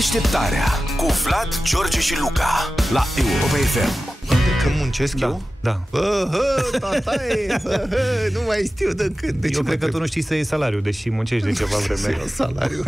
Deșteptarea cu Vlad, George și Luca la Europa FM. Că muncesc Da, eu? da. Bă, hă, tataie, bă, hă, nu mai știu de când. De Eu ce cred că tu nu știi să iei salariu, deși muncești de ceva vreme. Să iau salariu.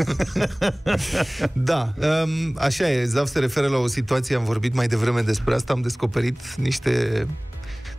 da, um, așa e. Zav se referă la o situație, am vorbit mai devreme despre asta, am descoperit niște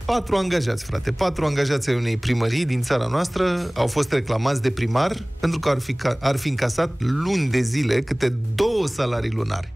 patru angajați, frate. Patru angajați ai unei primării din țara noastră au fost reclamați de primar pentru că ar fi, ca- ar fi încasat luni de zile câte două salarii lunare.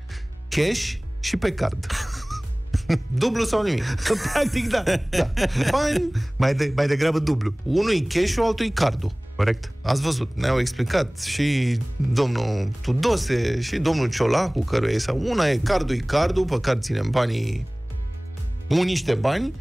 Cash și pe card. Dublu sau nimic. Practic, da. Da. Bani, Mai, de, mai degrabă dublu. unui cash-ul, altul cardul. Corect? Ați văzut, ne-au explicat și domnul Tudose și domnul Ciolacu, căruia e sau una e cardul e cardul, pe care ținem banii, un niște bani,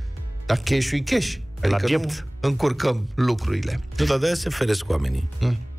dar cash-ul e cash. Adică piept. nu încurcăm lucrurile. Nu, dar de-aia se feresc oamenii.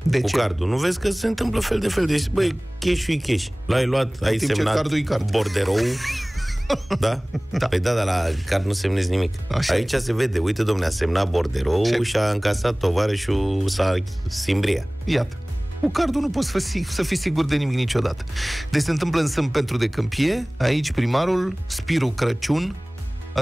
De cu ce? cardul. Nu vezi că se întâmplă fel de fel. Deci, băi, cash-ul e cash. L-ai luat, ai timp ce semnat cardul e card. borderou. da? da? Păi da, dar la card nu semnezi nimic. Așa Aici se vede. Uite, domne, a semnat borderou Ce? și a încasat tovarășul sa Simbria. Iată. Cu cardul nu poți fi, să fii sigur de nimic niciodată. Deci se întâmplă în Sânt pentru de Câmpie, aici primarul Spiru Crăciun, a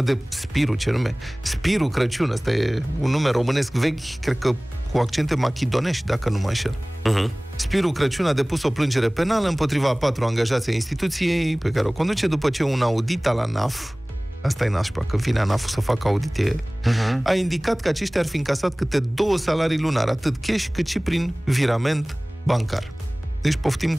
de Spiru, ce nume? Spiru Crăciun, ăsta e un nume românesc vechi, cred că cu accente machidonești, dacă nu mă înșel. Uh-huh. Spiru Crăciun a depus o plângere penală împotriva a patru angajați ai instituției pe care o conduce după ce un audit al ANAF Asta e nașpa, că vine ANAF să facă audit, e... uh-huh. a indicat că aceștia ar fi încasat câte două salarii lunare, atât cash cât și prin virament bancar. Deci poftim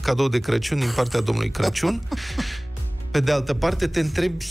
cadou de Crăciun din partea domnului Crăciun. Pe de altă parte, te întrebi,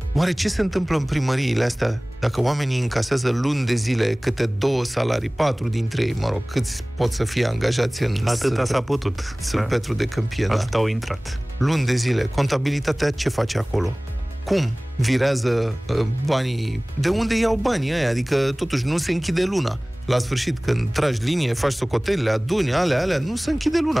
oare ce se întâmplă în primăriile astea dacă oamenii încasează luni de zile câte două salarii, patru dintre ei, mă rog, câți pot să fie angajați în Atâta Sânt- s-a putut. Sunt Da. Petru de Câmpie, da. Atât au intrat. Luni de zile. Contabilitatea ce face acolo? Cum virează uh, banii? De unde iau banii ăia? Adică, totuși, nu se închide luna. La sfârșit, când tragi linie, faci socotelile, aduni, alea, alea, nu se închide luna.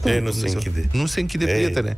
Cum? E, nu se Dumnezeu? închide. Nu se închide, Ei. prietene.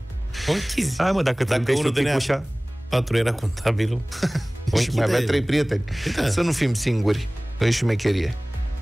O închizi. Hai mă, dacă Dacă trântești unul un pic dădea- ușa... Patru era contabilul. O și mai închide avea el. trei prieteni. Da. Să nu fim singuri în șmecherie.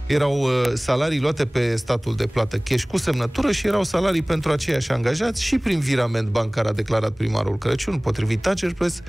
Erau uh, salarii luate pe statul de plată cash cu semnătură și erau salarii pentru aceiași angajați și prin virament bancar a declarat primarul Crăciun, potrivit Tager Press,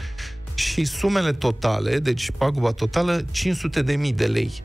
și sumele totale, deci paguba totală, 500 de mii de lei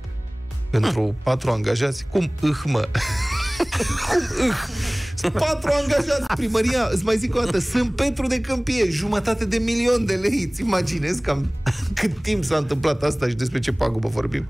pentru patru angajați. Cum îh, mă? Cum îh? Sunt patru angajați primăria, îți mai zic o dată, sunt Petru de Câmpie, jumătate de milion de lei. Îți imaginezi cam cât timp s-a întâmplat asta și despre ce pagubă vorbim?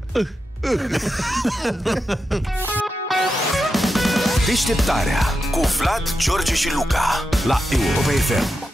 Deșteptarea cu Vlad, George și Luca la Europa FM.